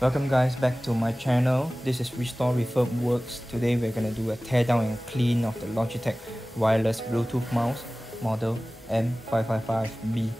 Welcome guys back to my channel. This is Restore Refurb Werks. Today we're gonna do a teardown and clean of the Logitech wireless Bluetooth mouse model M555B.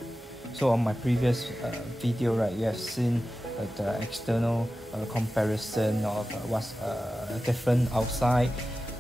So on my previous uh, video, right, you have seen uh, the external uh, comparison of uh, what's uh, different outside.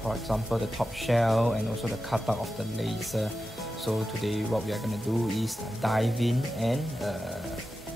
For example, the top shell and also the cutout of the laser. So today what we are gonna do is dive in and uh,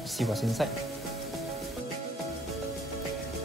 see what's inside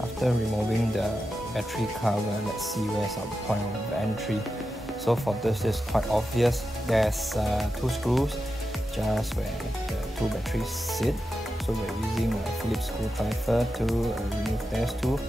after removing the battery cover let's see where's our point of entry. So for this is quite obvious. There's uh, two screws just where the two batteries sit. So we're using a Phillips screwdriver to uh, remove those two.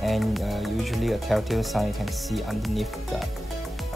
And uh, usually a telltale sign you can see underneath the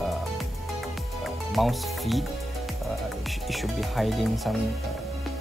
um, mouse feet uh, it, should be hiding some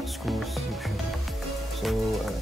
screws usually. So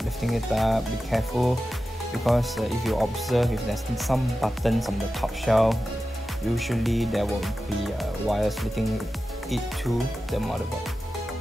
lifting it up be careful because uh, if you observe if there's some buttons on the top shelf usually there will be uh, wires leading it to the motherboard.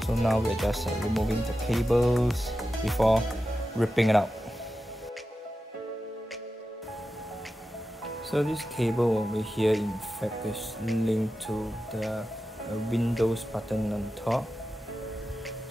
So now we're just uh, removing the cables before ripping it out. So this cable over here. In fact is linked to the uh, Windows button on top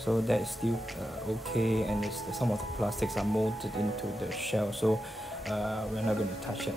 so that's still uh, okay and it's, some of the plastics are molded into the shell so uh, we're not going to touch it.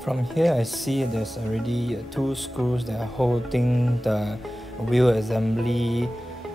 From here I see there's already uh, two screws that are holding the wheel assembly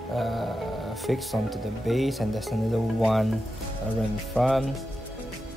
uh, fixed onto the base and there's another one right in front.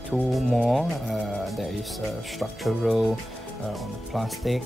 Two more uh, there is a structural uh, on the plastic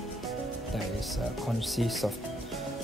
that is uh, consists of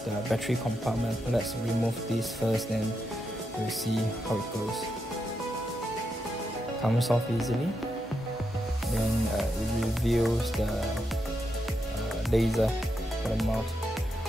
the battery compartment. Let's remove this first then we'll see how it goes. Comes off easily. Then uh, it reveals the uh, laser for the mouse.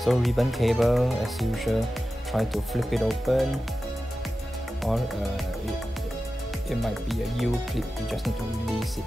So ribbon cable as usual try to flip it open. Or uh, it, it might be a U clip you just need to release it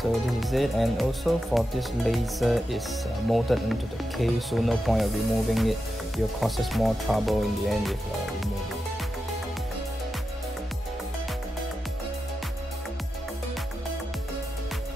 so this is it. And also for this laser is uh, molded into the case so no point of removing it. Will cause us more trouble in the end if uh, removing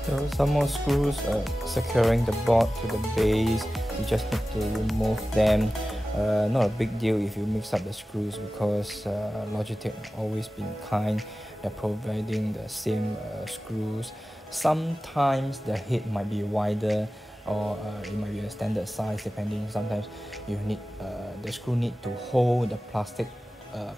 so some more screws uh, securing the board to the base. You just need to remove them. Uh, not a big deal if you mix up the screws because uh, Logitech always been kind they're providing the same uh, screws sometimes the head might be wider or uh, it might be a standard size depending. Sometimes you need uh, the screw need to hold the plastic uh,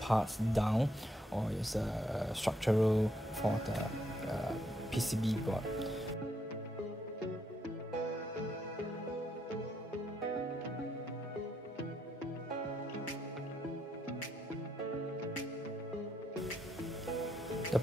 parts down or it's a structural for the PCB board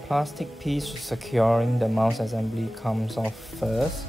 plastic piece securing the mouse assembly comes off first.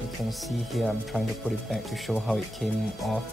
You can see here I'm trying to put it back to show how it came off.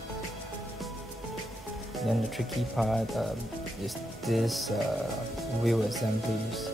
Then the tricky part um, is this uh, wheel assembly is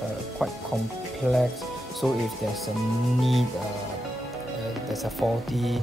uh, quite complex. So if there's a need, uh, uh there's a faulty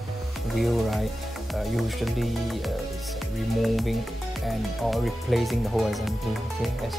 wheel, right? Uh, usually uh, it's removing and or replacing the whole assembly. Okay, as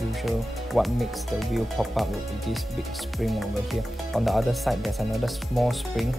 usual what makes the wheel pop up will be this big spring over here. On the other side there's another small spring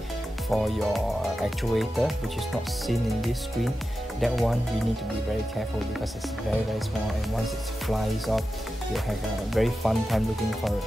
for your actuator which is not seen in this screen. That one we need to be very careful because it's very very small and once it flies off you'll have a very fun time looking for it.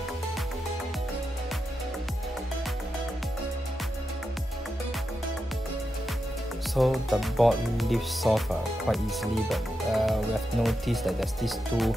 So the board lifts off uh, quite easily but uh, we have noticed that there's these two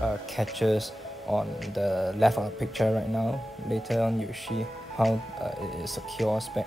uh, catches on the left of the picture right now. Later on you see how uh, it secures back.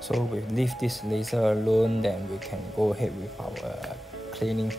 So we leave this laser alone then we can go ahead with our uh, cleaning.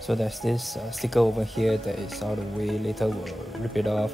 So there's this uh, sticker over here that is out of the way. Later we'll rip it off.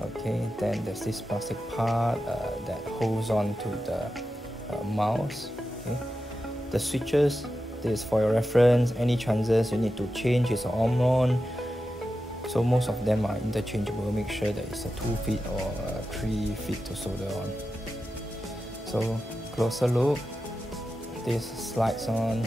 Okay then there's this plastic part uh, that holds on to the uh, mouse. Okay. The switches this for your reference. Any chances you need to change is on so most of them are interchangeable. Make sure that it's a 2 feet or 3 feet to solder on so closer look this slides on.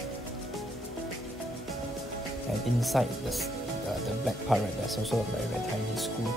And inside the, uh, the black part right there's also a very very tiny screw.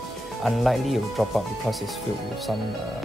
Unlikely it will drop out because it's filled with some uh,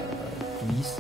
grease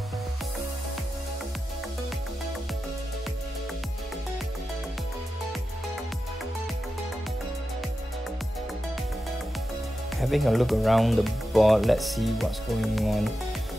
having a look around the board let's see what's going on.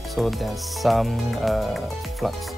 So there's some uh, flux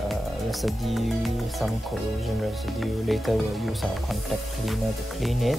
uh, residue some corrosion residue. Later we'll use our contact cleaner to clean it.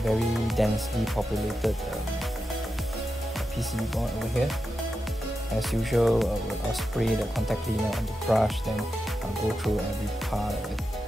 Very densely populated um, PCB board over here. As usual uh, I'll spray the contact cleaner on the brush then I'll go through every part of it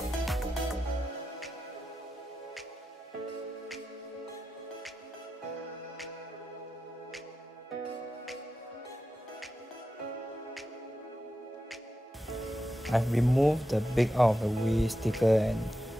I've removed the big out of the way sticker and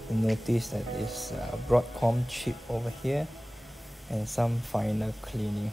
you notice that it's a Broadcom chip over here and some final cleaning.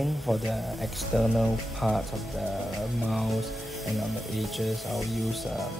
Again, for the external parts of the mouse and on the edges, I'll use um,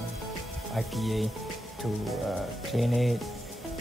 IPA to uh, clean it,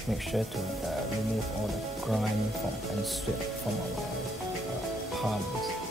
make sure to uh, remove all the grime from, and sweat from our uh, palms.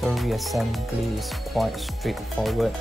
So reassembly is quite straightforward.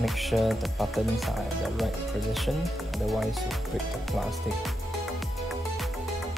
Make sure the buttons are at the right position, otherwise you break the plastic.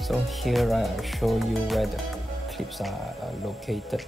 So here I'll show you where the clips are located.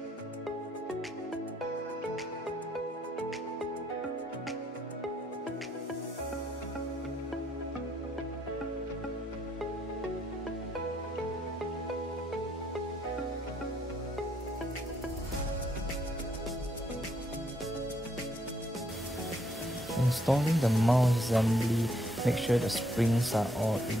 Installing the mouse assembly, make sure the springs are all in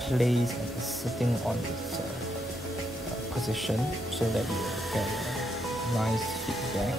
place and sitting on this uh, position so that you get a nice feedback.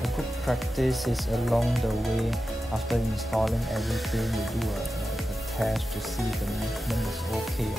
A good practice is along the way after installing everything you do a, a test to see if the movement is okay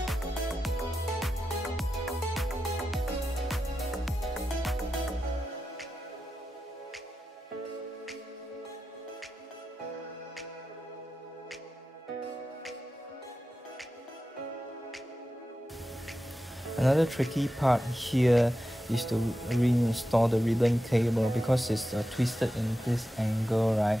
Another tricky part here is to reinstall the ribbon cable because it's uh, twisted in this angle, right?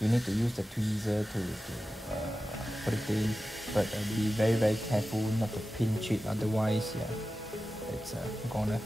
You need to use the tweezer to, to uh, put it in, but uh, be very very careful not to pinch it, otherwise, yeah, it's uh, gonna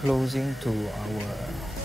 closing to our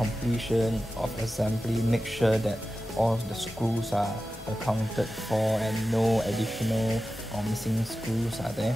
completion of assembly, make sure that all the screws are accounted for and no additional or missing screws are there.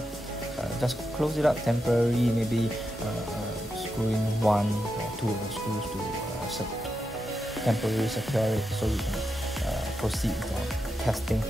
Uh, just close it up temporarily, maybe uh, uh, screwing one or two of the screws to uh, temporarily secure it so we can uh, proceed with testing.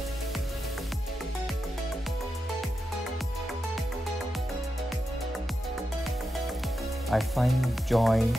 I find joy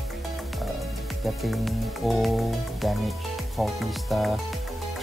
getting old, damaged, faulty stuff,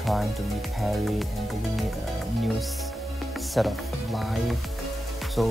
trying to repair it and giving it a new set of life. So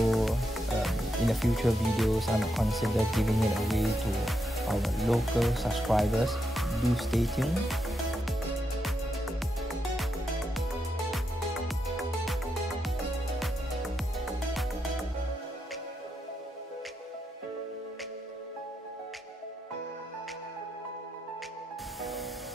um, in the future videos, I'm consider giving it away to our local subscribers. Do stay tuned.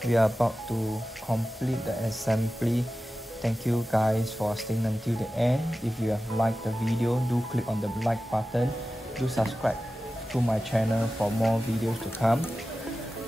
We are about to complete the assembly. Thank you guys for staying until the end. If you have liked the video do click on the like button. Do subscribe to my channel for more videos to come.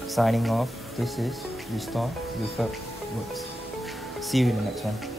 Signing off this is restore Refurb Werks see you in the next one